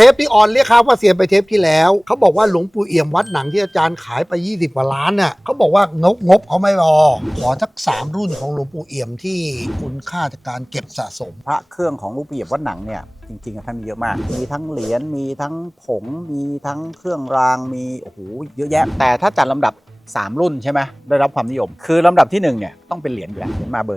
เทปที่ออนเรียกครับว่าเซียไปเทปที่แล้วเขาบอกว่าหลวงปู่เอี่ยมวัดหนังที่อาจารย์ขายไป 20กว่าล้านน่ะเขาบอกว่างบงบเขาไม่พอขอสักสามรุ่นของหลวงปู่เอี่ยมที่คุณค่าจากการเก็บสะสม พระเครื่องของหลูกปีเอี่ยมวัดหนังเนี่ยจริงๆอะท่านมีเยอะมาก มีทั้งเหรียญมีทั้งผงมีทั้งเครื่องรางมีโอ้โหเยอะแยะ แต่ถ้าจัดลำดับ 3 รุ่นใช่ไหมได้รับความนิยม คือลำดับที่1เนี่ยต้องเป็นเหรียญอยู่แล้วเหรียญมาเบอ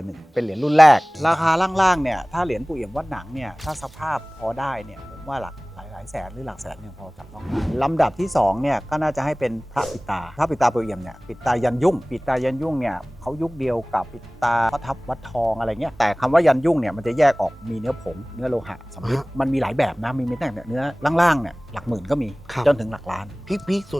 ร์หนึ่งเป็นเหรียญรุ่นแรก ราคาล่างๆเนี่ยถ้าเหรียญปู่เอี่ยมวัดหนังเนี่ยถ้าสภาพพอได้เนี่ยผมว่าหลักายหลายๆแสนหรือหลักแสนเนี่ยพอจับต้องได้ลำดับที่2เนี่ยก็น่าจะให้เป็นพระปิดตาพระปิดตาปู่เอี่ยมเนี่ยปิดตายันยุ่ง ปิดตายันยุ่งเนี่ยเขายุคเดียวกับปิดตาพระทับวัดทองอะไรเงี้ยแต่คำว่ายันยุ่งเนี่ยมันจะแยกออกมีเนื้อผงเนื้อโลหะสำริดฮะมันมีหลายแบบนะมีมีตั้งแต่เนื้อล่างๆเนี่ยหลักหมื่นก็มีครับจนถึงหลักล้านพีคพีคสุ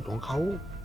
ดของเขา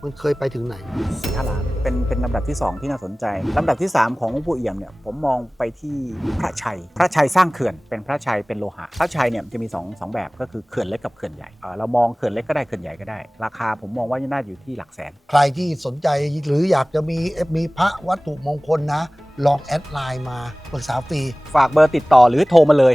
มันเคยไปถึงไหนสี่ห้าล้านเป็นเป็นลำดับที่ 2 ที่น่าสนใจลำดับที่ 3 ของหลวงปู่เอี่ยมเนี่ยผมมองไปที่พระชัย พระชัยสร้างเขื่อนเป็นพระชัยเป็นโลหะ พระชัยเนี่ยจะมี2องสองแบบก็คือเขื่อนเล็กกับเขื่อนใหญ่เอ่อเรามองเขื่อนเล็กก็ได้เขื่อนใหญ่ก็ได้ ราคาผมมองว่าน่าอยู่ที่หลักแสน ใครที่สนใจหรืออยากจะมีมีพระวัตถุมงคลนะลองแอดไลน์มาปรึกษาฟรีฝากเบอร์ติดต่อหรือโทรมาเลย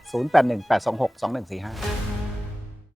0818262145